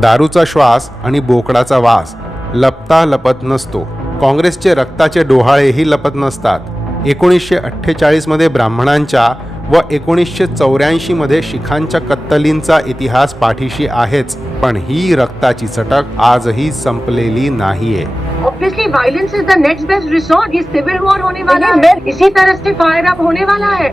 दारूचा श्वास आणि बोकडाचा वास लपता लपत नसतो. काँग्रेसचे रक्ताचे डोहाळेही लपत नसतात. एकोणीसशे अठ्ठेचाळीसमध्ये ब्राह्मणांच्या व एकोणीसशे चौऱ्याऐंशीमध्ये शिखांच्या कत्तलींचा इतिहास पाठीशी आहेच पण ही रक्ताची चटक आजही संपलेली नाहीये. Obviously violence is the next best resort ये सिविल वॉर होने वाला है। इसी तरह से फायर अप होने वाला है।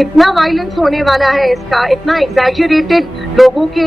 इतना वायलेंस होने वाला है इसका। इतना एग्जेजरेटेड लोगों के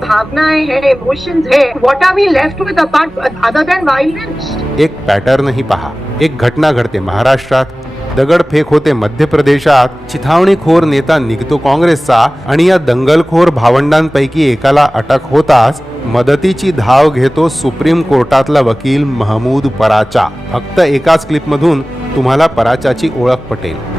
भावनाएँ हैं इमोशंस है। What are we left with apart other than violence एक पॅटर्नही पहा। एक घटना घटते। महाराष्ट्रात दगडफेक होते मध्य प्रदेशात चिथावणीखोर नेता निघतो काँग्रेसचा आणि या दंगलखोर भावंडांपैकी एकाला अटक होताच मदतीची धाव घेतो सुप्रीम कोर्टातला वकील महमूद पराचा. फक्त एकाच क्लिपमधून तुम्हाला पराचाची ओळख पटेल.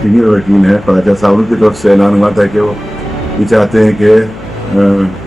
सीनियर वकील हैं फराजा साहब की तरफ से ऐलान हुआ था कि वो. ये चाहते हैं कि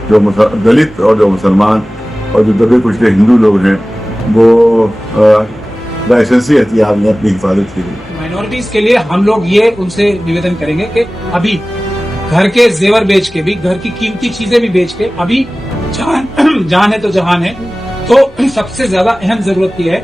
जो मुसल- दलित और जो मुसलमान और जो दबे कुचले हिंदू लोग हैं वो लाइसेंसी हथियार में अपनी हिफाजत की माइनॉरिटीज के लिए हम लोग ये उनसे निवेदन करेंगे कि अभी घर के जेवर बेच के भी घर की कीमती चीजें भी बेच के अभी जान जान है तो जहान है। तो सबसे ज्यादा अहम जरूरत यह है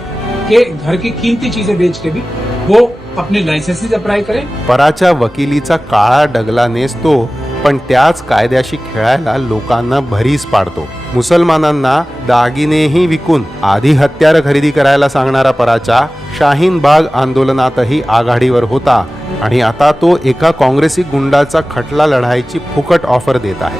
कि घर की कीमती चीजें बेच के भी वो अपने लाइसेंसेस अप्लाई करें। पराच्या वकिलीचा काळा डगला नेसतो पण त्याच कायद्याशी खेळायला लोकांना भरीस पाडतो. मुसलमानांना दागिनेही विकून आधी हत्यार खरेदी करायला सांगणारा पराचा शाहीन बाग आंदोलनातही आघाडीवर होता आणि आता तो एका काँग्रेसी गुंडाचा खटला लढायची फुकट ऑफर देत आहे.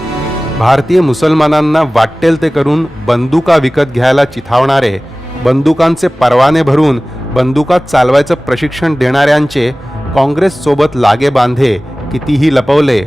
भारतीय मुसलमानांना वाटेल ते करून बंदुका विकत घ्यायला चिथावणारे बंदुकांचे परवाने भरून बंदुका चालवायचं प्रशिक्षण देणाऱ्यांचे काँग्रेससोबत लागे बांधे कितीही लपवले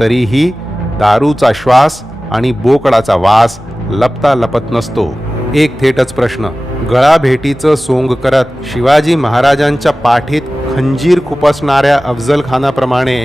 तरीही दारूचा श्वास आणि बोकडाचा वास लपता लपत नसतो. एक थेटच प्रश्न. गळा भेटीचं सोंग करत शिवाजी महाराजांच्या पाठीत खंजीर खुपसणाऱ्या अफजल खानाप्रमाणे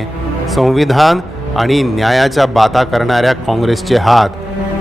संविधान आणि न्यायाच्या बाता करणाऱ्या काँग्रेसचे हात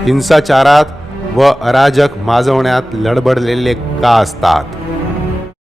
हिंसाचारात व अराजक माजवण्यात लडबडलेले का असतात?